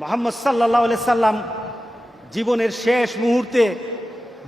মোহাম্মদ সাল্লাহ সাল্লাম জীবনের শেষ মুহূর্তে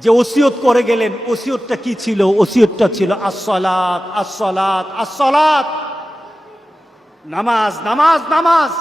যে ওসিয়ত করে গেলেন, ওসিয়তটা কি ছিল? ওসিয়তটা ছিল আসলাত আসলাত আসলাত নামাজ নামাজ নামাজ।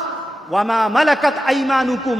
ওয়ামা মালাকাত আইমানুকুম।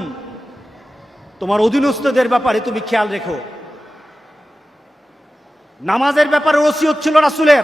তোমার অধীনস্থদের ব্যাপারে তুমি খেয়াল রেখো। নামাজের ব্যাপারে ওসিয়ত ছিল রাসুলের।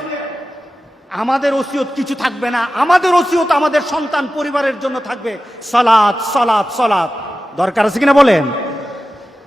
আমাদের ওসিয়ত কিছু থাকবে না। আমাদের ওসিয়ত আমাদের সন্তান পরিবারের জন্য থাকবে। সলাদ সালাত সালাত। দরকার আছে কিনা বলেন?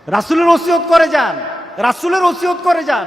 রাসুলের ওসিয়ত করে যান। রাসুলের ওসিয়ত করে যান।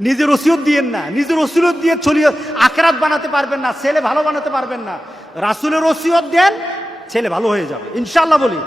নিজের ওসিয়ত দিয়েন না। নিজের ওসিয়ত দিয়ে ছড়িয়ে আখরাত বানাতে পারবেন না, ছেলে ভালো বানাতে পারবেন না। রাসুলের ওসিয়ত দেন, ছেলে ভালো হয়ে যাবে। ইনশাল্লাহ বলি,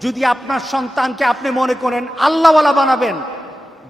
যদি আপনার সন্তানকে আপনি মনে করেন আল্লাহওয়ালা বানাবেন,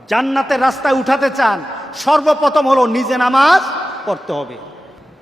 জান্নাতের রাস্তায় উঠাতে চান, সর্বপ্রথম হলো নিজে নামাজ পড়তে হবে।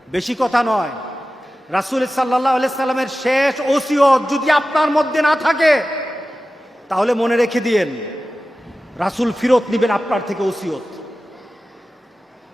বেশি কথা নয়। রাসুল সাল্লাহ সাল্লামের শেষ ওসিয়ত যদি আপনার মধ্যে না থাকে, তাহলে মনে রেখে দিয়েন, রাসুল ফিরত নিবেন আপনার থেকে ওসিয়ত।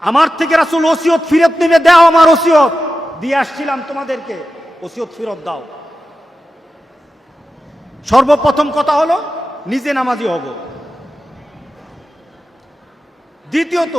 আমার থেকে রাসুল ওসিয়ত ফিরত নিবে, দাও আমার ওসিয়ত। দিয়ে আসছিলাম তোমাদেরকে, ওসিয়ত ফিরত দাও। সর্বপ্রথম কথা হলো, নিজে নামাজি হব। দ্বিতীয়ত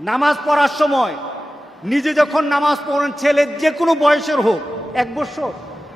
নামাজ পড়ার সময় নিজে যখন নামাজ পড়েন, ছেলে যে কোনো বয়সের হোক, এক বছর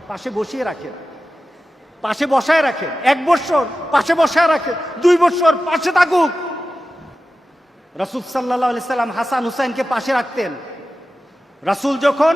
পাশে বসিয়ে রাখেন, পাশে বসায় রাখেন, এক বছর পাশে বসায় রাখেন, দুই বছর পাশে থাকুক। রাসুল সাল্লাহ সাল্লাম হাসান হুসাইনকে পাশে রাখতেন। রাসুল যখন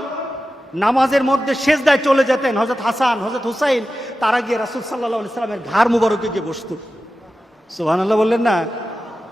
নামাজের মধ্যে শেষদায় চলে যেতেন হজরত হাসান হজরত হুসাইন, তারা গিয়ে রাসুল সাল্লাহ সাল্লামের ঘাড় মুবারকে গিয়ে বসত। সোহান আল্লাহ বললেন না,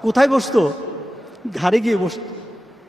কোথায় বসতো? ঘাড়ে গিয়ে বসত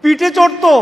পিঠে চড়তো।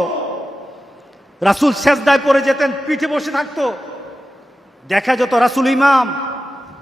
রাসুল শেষদায় পড়ে যেতেন, পিঠে বসে থাকতো। দেখা যেত রাসুল ইমাম,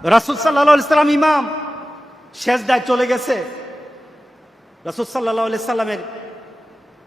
রাসুল সাল্লাহ সাল্লাম ইমাম। শেষদায় চলে গেছে। রাসুল সাল্লাহ সাল্লামের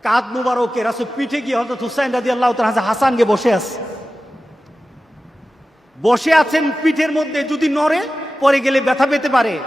কাদ মুবারকে রাসুল পিঠে গিয়ে হজরত হুসাইন রাজি আল্লাহ হাসানকে বসে আছে। বসে আছেন পিঠের মধ্যে, যদি নড়ে, পরে গেলে ব্যথা পেতে পারে।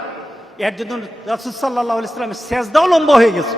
এর জন্য রাসুল সাল্লাহ ইসলামের শেষদাও লম্বা হয়ে গেছে।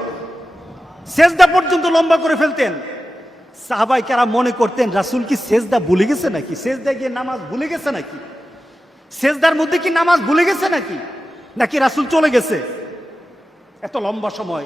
শেষদা পর্যন্ত লম্বা করে ফেলতেন। সাহাবাই কারা মনে করতেন, রাসুল কি শেষদা ভুলে গেছে নাকি? শেষদা গিয়ে নামাজ ভুলে গেছে নাকি? শেষদার মধ্যে কি নামাজ ভুলে গেছে নাকি? নাকি রাসুল চলে গেছে? এত লম্বা সময়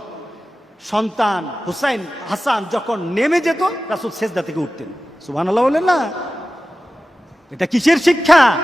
সন্তান হুসাইন হাসান যখন নেমে যেত, রাসুল শেষদা থেকে উঠতেন। সুবান আল্লাহ বললেন না। এটা কিসের শিক্ষা?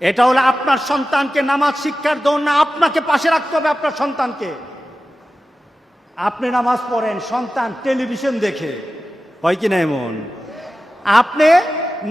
এটা হলো আপনার সন্তানকে নামাজ শিক্ষার দৌড় না, আপনাকে পাশে রাখতে হবে আপনার সন্তানকে। আপনি নামাজ পড়েন, সন্তান টেলিভিশন দেখে। হয় কি না এমন? আপনি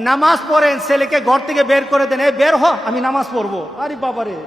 নামাজ পড়েন, ছেলেকে ঘর থেকে বের করে দেন বের হ, আমি নামাজ পড়ব। আরে বাবারে,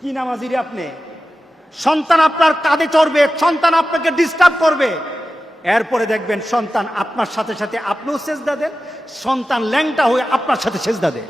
কি নামাজি রে আপনি? সন্তান আপনার কাঁধে চড়বে, সন্তান আপনাকে ডিস্টার্ব করবে। এরপরে দেখবেন সন্তান আপনার সাথে সাথে আপনিও সেজদা দেন, সন্তান ল্যাংটা হয়ে আপনার সাথে সেজদা দেয়।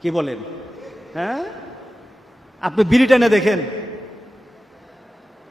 কি বলেন? হ্যাঁ? আপনি বিড়ি টানে দেখেন।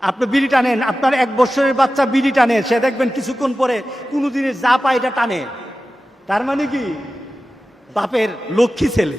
আপনি বিড়ি টানেন, আপনার এক বছরের বাচ্চা বিড়ি টানে, সে দেখবেন কিছুক্ষণ পরে কোনো দিনের যা পায় এটা টানে। তার মানে কি? বাপের লক্ষ্মী ছেলে।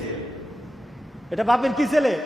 এটা বাপের কি ছেলে?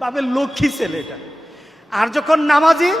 বাপের লক্ষ্মী ছেলে এটা। আর যখন নামাজি,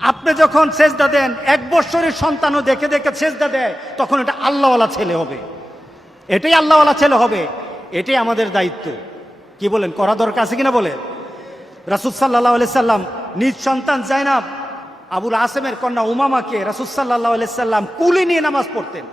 আপনি যখন সেজদা দেন, এক বছরের সন্তানও দেখে দেখে সেজদা দেয়, তখন এটা আল্লাহওয়ালা ছেলে হবে। এটাই আল্লাহওয়ালা ছেলে হবে। এটাই আমাদের দায়িত্ব। কি বলেন, করা দরকার আছে কিনা বলে রাসুল সাল্লাহ আলি সাল্লাম নিজ সন্তান জাইনাব, আবুল আসেমের কন্যা উমামাকে রাসুল সাল্লাহ আলি সাল্লাম কুলি নিয়ে নামাজ পড়তেন।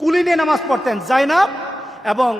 কুলি নিয়ে নামাজ পড়তেন, জাইনাব এবং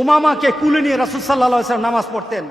উমামাকে কুলি নিয়ে রাসুল সাল্লাহ সাল্লাম নামাজ পড়তেন।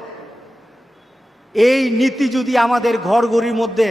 এই নীতি যদি আমাদের ঘরগড়ির মধ্যে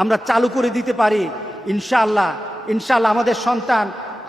আমরা চালু করে দিতে পারি, ইনশাআল্লাহ ইনশাআল্লাহ আমাদের সন্তান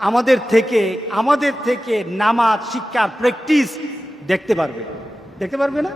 আমাদের থেকে আমাদের থেকে নামাজ, শিক্ষার প্র্যাকটিস দেখতে পারবে। দেখতে পারবে না?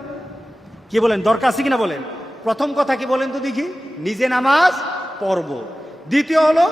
কি বলেন, দরকার আছে কিনা বলেন? প্রথম কথা কি বলেন তো দেখি, নিজে নামাজ পড়ব। দ্বিতীয় হলো,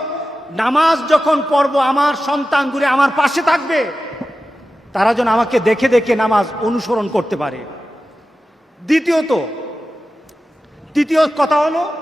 নামাজ যখন পড়ব, আমার সন্তানগুলি আমার পাশে থাকবে। তারা যেন আমাকে দেখে দেখে নামাজ অনুসরণ করতে পারে। দ্বিতীয়ত, তৃতীয় কথা হলো,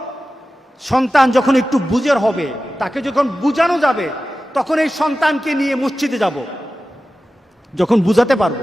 সন্তান যখন একটু বুঝের হবে, তাকে যখন বুঝানো যাবে, তখন এই সন্তানকে নিয়ে মসজিদে যাব। যখন বুঝাতে পারব।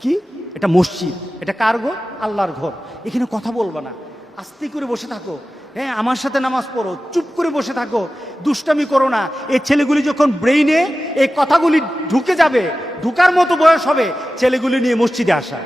কি? এটা মসজিদ। এটা কার ঘর? আল্লাহর ঘর। এখানে কথা বলবা না। আস্তে করে বসে থাকো। হ্যাঁ আমার সাথে নামাজ পড়ো। চুপ করে বসে থাকো। দুষ্টামি করো না। এই ছেলেগুলি যখন ব্রেইনে এই কথাগুলি ঢুকে যাবে, ঢুকার মতো বয়স হবে, ছেলেগুলি নিয়ে মসজিদে আসা।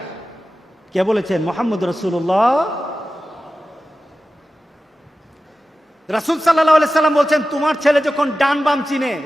কে বলেছেন? মোহাম্মদ রসুল্লাহ রাসুল সাল্লাহ সাল্লাম বলছেন, তোমার ছেলে যখন ডান বাম চিনে,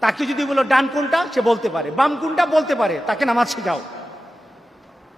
তাকে যদি বলো, ডান কোনটা? সে বলতে পারে। বাম কোনটা? বলতে পারে। তাকে নামাজ শেখাও।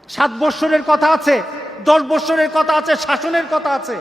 সাত বৎসরের কথা আছে, দশ বৎসরের কথা আছে, শাসনের কথা আছে।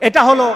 এটা হলো,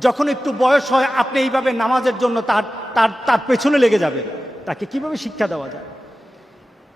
যখন একটু বয়স হয়, আপনি এইভাবে নামাজের জন্য তার তার তার পেছনে লেগে যাবে তাকে কীভাবে শিক্ষা দেওয়া যায়?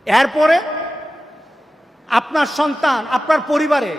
এরপরে, আপনার সন্তান, আপনার পরিবারে,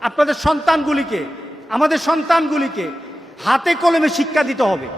আপনাদের সন্তানগুলিকে, আমাদের সন্তানগুলিকে হাতে কলমে শিক্ষা দিতে হবে।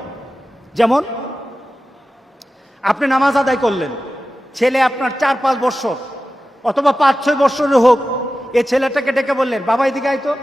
যেমন, আপনি নামাজ আদায় করলেন, ছেলে আপনার চার পাঁচ বছর অথবা পাঁচ, ছয় বছরের হোক, এ ছেলেটাকে ডেকে বললেন, বাবা, এদিকে আয় তো।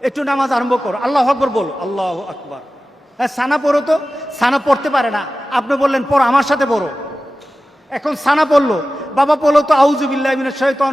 একটু নামাজ আরম্ভ করো। আল্লাহ আকবর বল। আল্লাহ আকবর। হ্যাঁ সানা পড়ো তো। সানা পড়তে পারে না। আপনি বললেন, পড়ো, আমার সাথে পড়ো। এখন সানা পড়ল। বাবা পড়ল তো আউজুবিল্লাহ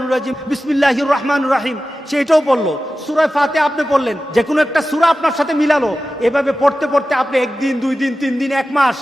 রাজিম। বিসমিল্লাহির রহমান রাহিম। সেইটাও পড়ল। সুরায় ফাতে আপনি পড়লেন। যে কোনো একটা সুরা আপনার সাথে মিলালো। এভাবে পড়তে পড়তে আপনি একদিন, দুই দিন, তিন দিন, এক মাস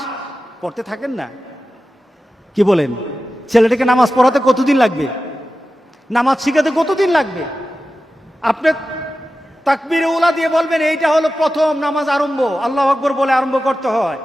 পড়তে থাকেন না। কি বলেন? ছেলেটাকে নামাজ পড়াতে কতদিন লাগবে? নামাজ শিখাতে কতদিন লাগবে? আপনি তাকবির উলা দিয়ে বলবেন, এইটা হলো প্রথম নামাজ আরম্ভ। আল্লাহ আকবর বলে আরম্ভ করতে হয়।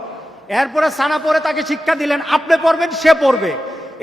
এরপরে সানা পরে তাকে শিক্ষা দিলেন, আপনি পড়বেন, সে পড়বে।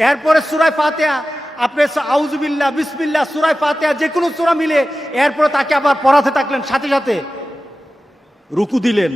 এরপরে সুরায় ফাতেহা, আপনি আউজুবিল্লাহ বিসমিল্লাহ সুরায় ফাতেহা যে কোনো সুরা মিলে এরপরে তাকে আবার পড়াতে থাকলেন, সাথে সাথে। রুকু দিলেন।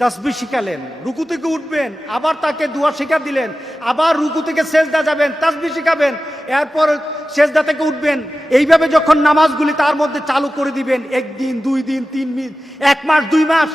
তাসবি শিখালেন, রুকু থেকে উঠবেন, আবার তাকে দুয়া শিখা দিলেন, আবার রুকু থেকে সেজদা যাবেন তাসবি শিখাবেন, এরপর সেজদা থেকে উঠবেন, এইভাবে যখন নামাজগুলি তার মধ্যে চালু করে দিবেন, একদিন, দুই দিন, তিন দিন, এক মাস, দুই মাস,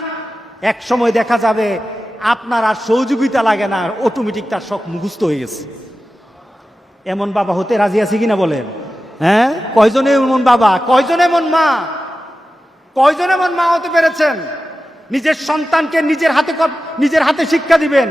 এক সময় দেখা যাবে আপনার আর সহযোগিতা লাগে না অটোমেটিক তার শখ মুখস্থ হয়ে গেছে। এমন বাবা হতে রাজি আছে কিনা বলেন? হ্যাঁ? কয়জনে এমন বাবা? কয়জন এমন মা? কয়জন এমন মা হতে পেরেছেন? নিজের সন্তানকে নিজের হাতে নিজের হাতে শিক্ষা দিবেন।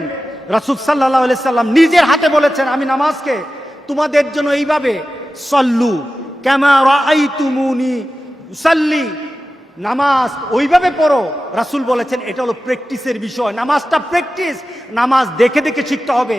রাসুল সাল্লাহ সাল্লাম নিজের হাতে বলেছেন, আমি নামাজকে তোমাদের জন্য এইভাবে সল্লু সাল্লি নামাজ ওইভাবে পড়ো। রাসুল বলেছেন, এটা হলো প্র্যাকটিসের বিষয়। নামাজটা প্র্যাকটিস। নামাজ দেখে দেখে শিখতে হবে।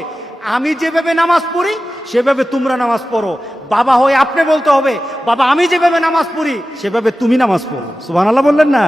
আমি যেভাবে নামাজ পড়ি, সেভাবে তোমরা নামাজ পড়ো। বাবা হয়ে আপনি বলতে হবে, বাবা, আমি যেভাবে নামাজ পড়ি, সেভাবে তুমি নামাজ পড়ো। সুবাহ বললেন না?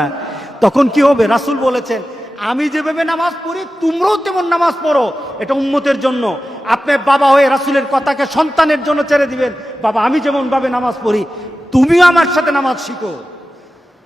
তখন কি হবে? রাসুল বলেছেন, আমি যেভাবে নামাজ পড়ি, তোমরাও তেমন নামাজ পড়ো। এটা উম্মতের জন্য। আপনি বাবা হয়ে রাসুলের কথাকে সন্তানের জন্য ছেড়ে দিবেন। বাবা, আমি যেমন ভাবে নামাজ পড়ি, তুমিও আমার সাথে নামাজ শিখো।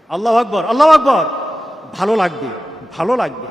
আল্লাহ আকবর আল্লাহ আকবর। ভালো লাগবে ভালো লাগবে।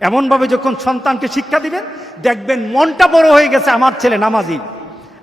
এমনভাবে যখন সন্তানকে শিক্ষা দিবেন, দেখবেন মনটা বড় হয়ে গেছে, আমার ছেলে নামাজি।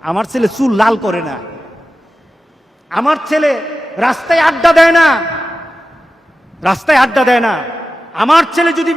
আমার ছেলে চুল লাল করে না। আমার ছেলে রাস্তায় আড্ডা দেয় না। রাস্তায় আড্ডা দেয় না। আমার ছেলে যদি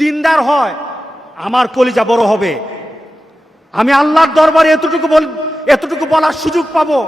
দিনদার হয়, আমার কলিজা বড় হবে। আমি আল্লাহর দরবারে এতটুকু বল এতটুকু বলার সুযোগ পাবো।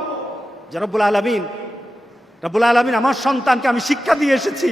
যে রব্বুল আলমিন রব্বুল আলমিন আমার সন্তানকে আমি শিক্ষা দিয়ে এসেছি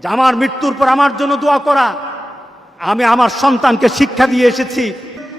যে আমার মৃত্যুর পর আমার জন্য দোয়া করা। আমি আমার সন্তানকে শিক্ষা দিয়ে এসেছি।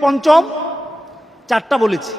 পঞ্চম, চারটা বলেছি,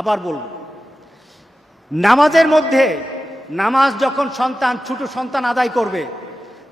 আবার বলব। নামাজের মধ্যে নামাজ যখন সন্তান, ছোট সন্তান আদায় করবে,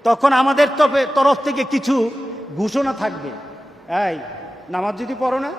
তখন আমাদের তরফ থেকে কিছু ঘোষণা থাকবে। এই, নামাজ যদি পড়ো না,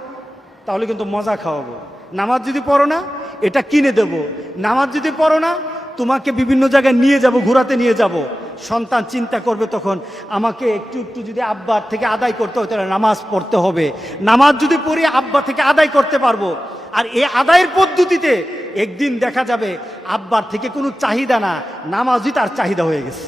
তাহলে কিন্তু মজা খাওয়াবো। নামাজ যদি পড়ো না, এটা কিনে দেব। নামাজ যদি পড়ো না, তোমাকে বিভিন্ন জায়গায় নিয়ে যাব, ঘোরাতে নিয়ে যাব। সন্তান চিন্তা করবে তখন, আমাকে একটু একটু যদি আব্বার থেকে আদায় করতে হয়, তাহলে নামাজ পড়তে হবে। নামাজ যদি পড়ি আব্বা থেকে আদায় করতে পারব আর এ আদায়ের পদ্ধতিতে একদিন দেখা যাবে আব্বার থেকে কোনো চাহিদা না, নামাজই তার চাহিদা হয়ে গেছে।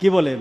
কি বলেন?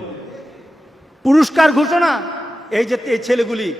পুরস্কার ঘোষণা, এই যে এই ছেলেগুলি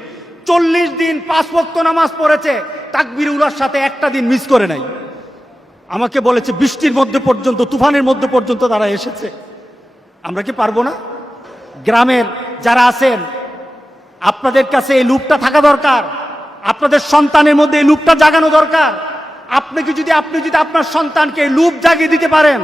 চল্লিশ দিন পাঁচ ভক্ত নামাজ পড়েছে, তাকবির উলার সাথে একটা দিন মিস করে নাই। আমাকে বলেছে, বৃষ্টির মধ্যে পর্যন্ত, তুফানের মধ্যে পর্যন্ত তারা এসেছে। আমরা কি পারব না? গ্রামের যারা আছেন, আপনাদের কাছে এই লুপটা থাকা দরকার। আপনাদের সন্তানের মধ্যে এই লুপটা জাগানো দরকার। আপনাকে যদি, আপনি যদি আপনার সন্তানকে লুপ জাগিয়ে দিতে পারেন,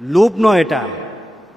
লুপ নয় এটা।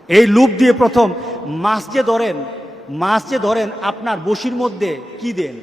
এই লুপ দিয়ে প্রথম মাছ যে ধরেন, মাছ যে ধরেন, আপনার বসির মধ্যে কি দেন?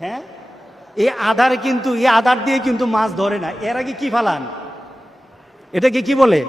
হ্যাঁ? এই আধারে কিন্তু এই আধার দিয়ে কিন্তু মাছ ধরে না। এর আগে কি ফালান? এটাকে কি বলে?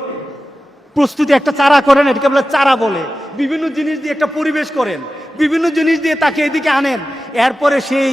প্রস্তুতি একটা চারা করেন, এটাকে বলে চারা বলে। বিভিন্ন জিনিস দিয়ে একটা পরিবেশ করেন, বিভিন্ন জিনিস দিয়ে তাকে এদিকে আনেন। এরপরে সেই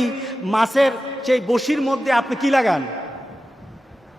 মাছের, সেই বসির মধ্যে আপনি কি লাগান?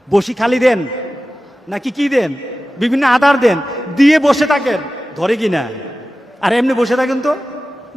বসি খালি দেন, নাকি কি দেন? বিভিন্ন আধার দেন, দিয়ে বসে থাকেন, ধরে কি না আর এমনি বসে থাকেন তো,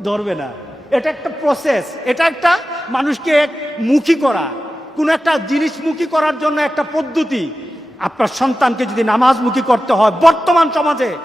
ধরবে না। এটা একটা প্রসেস এটা একটা মানুষকে মুখী করা, কোন একটা জিনিসমুখী করার জন্য একটা পদ্ধতি। আপনার সন্তানকে যদি নামাজমুখী করতে হয়, বর্তমান সমাজে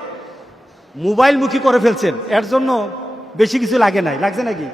মোবাইলমুখী করে ফেলছেন, এর জন্য বেশি কিছু লাগে নাই। লাগছে নাকি?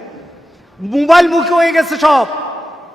মোবাইল মুখী হয়ে গেছে সব।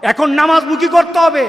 এখন নামাজমুখী করতে হবে।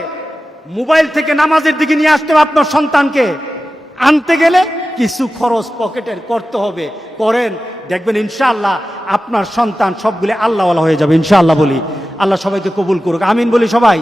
মোবাইল থেকে নামাজের দিকে নিয়ে আসতে হবে আপনার সন্তানকে। আনতে গেলে কিছু খরচ পকেটের করতে হবে। করেন, দেখবেন ইনশাআল্লাহ আপনার সন্তান সবগুলি আল্লাহওয়ালা হয়ে যাবে, ইনশাআল্লাহ বলি। আল্লাহ সবাইকে কবুল করুক। আমিন বলি সবাই।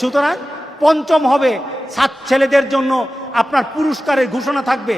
সুতরাং পঞ্চম হবে সাত ছেলেদের জন্য আপনার পুরস্কারের ঘোষণা থাকবে।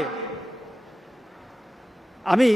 আমি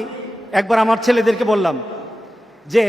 একবার আমার ছেলেদেরকে বললাম যে,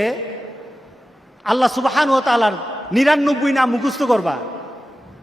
আল্লাহ সুবাহান ও তালার নিরানব্বই নাম মুখস্থ করবা,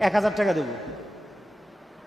এক হাজার টাকা দেব।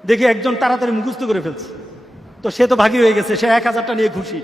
দেখি একজন তাড়াতাড়ি মুখস্থ করে ফেলছে। তো সে তো ভাগী হয়ে গেছে, সে এক হাজারটা নিয়ে খুশি।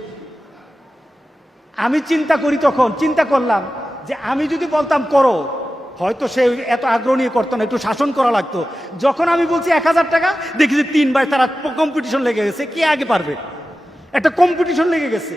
আমি চিন্তা করি তখন, চিন্তা করলাম যে আমি যদি বলতাম করো হয়তো সে এত আগ্রহ নিয়ে করতো না, একটু শাসন করা লাগতো। যখন আমি বলছি এক হাজার টাকা, দেখি যে তিন ভাই তারা কম্পিটিশন লেগে গেছে, কে আগে পারবে? একটা কম্পিটিশন লেগে গেছে।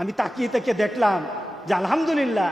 আমি তাকিয়ে তাকিয়ে দেখলাম যে আলহামদুলিল্লাহ,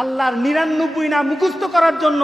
আল্লাহর নিরানব্বই না মুখস্থ করার জন্য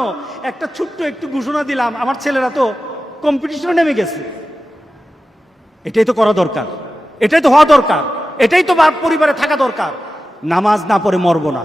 একটা ছোট্ট একটু ঘোষণা দিলাম, আমার ছেলেরা তো কম্পিটিশনে নেমে গেছে। এটাই তো করা দরকার। এটাই তো হওয়া দরকার। এটাই তো পরিবারে থাকা দরকার। নামাজ না পড়ে মরবো না।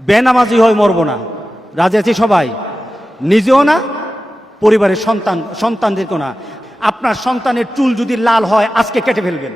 বেনামাজি হয়ে মরবো না। রাজি আছি সবাই? নিজেও না, পরিবারের সন্তান, সন্তানদেরকেও না। আপনার সন্তানের চুল যদি লাল হয়, আজকে কেটে ফেলবেন।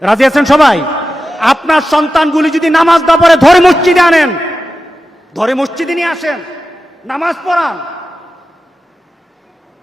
রাজি আছেন সবাই? আপনার সন্তানগুলি যদি নামাজ না পড়ে, ধরে মসজিদে আনেন। ধরে মসজিদে নিয়ে আসেন। নামাজ পড়ান।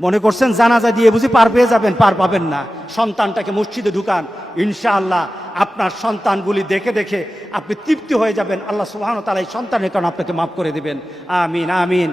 মনে করছেন জানাজা দিয়ে বুঝি পার পেয়ে যাবেন, পার পাবেন না। সন্তানটাকে মসজিদে ঢুকান। ইনশাআল্লাহ আপনার সন্তানগুলি দেখে দেখে আপনি তৃপ্তি হয়ে যাবেন আল্লাহ সুহান তালা এই সন্তানের কারণে আপনাকে মাফ করে দেবেন আমিন আমিন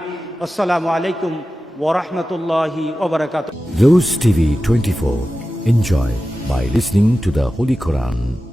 আসসালামু আলাইকুম ওরহমতুল্লাহি ওবরাকাত Rose TV 24. Enjoy by listening to the Holy Quran.